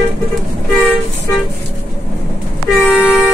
Thank you.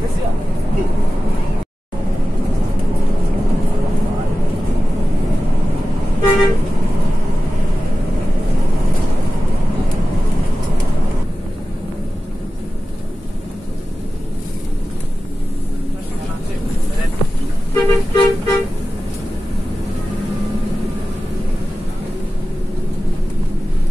不是有。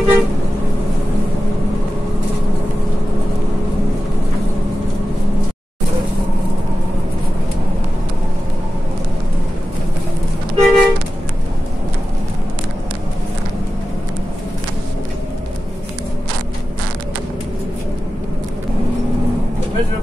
Best,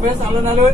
best, alle alun.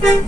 Thank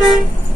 you.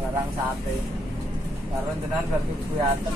Ngarang sate. Karo jenengan berarti kuyater.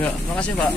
Ya, makasih Pak.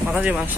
Makasih Mas.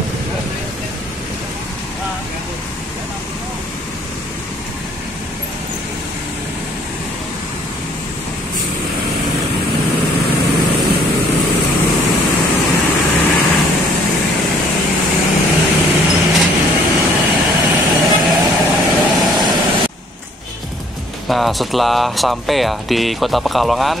Nah, setelah sampai ya di Kota Pekalongan,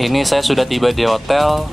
ini saya sudah tiba di hotel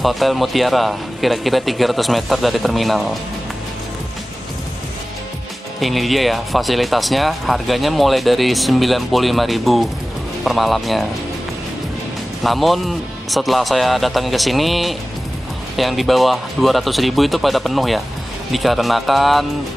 Hotel Mutiara, kira-kira 300 meter dari terminal. Ini dia ya fasilitasnya, harganya mulai dari 95.000 per malamnya. Namun setelah saya datang ke sini yang di bawah 200.000 itu pada penuh ya. Dikarenakan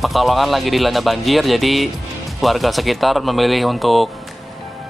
Pekalongan lagi dilanda banjir jadi warga sekitar memilih untuk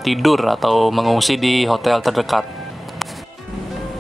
tidur atau mengungsi di hotel terdekat.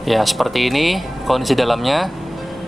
Ya, seperti ini kondisi dalamnya.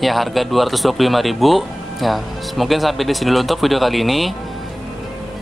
Ya, harga 225.000. Ya, mungkin sampai di sini dulu untuk video kali ini.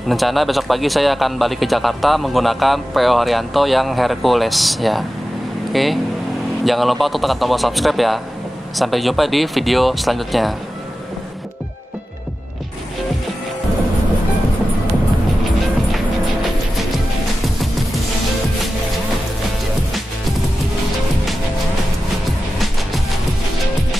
Rencana besok pagi saya akan balik ke Jakarta menggunakan PO Haryanto yang Hercules ya. Oke. Jangan lupa untuk tekan tombol subscribe ya. Sampai jumpa di video selanjutnya.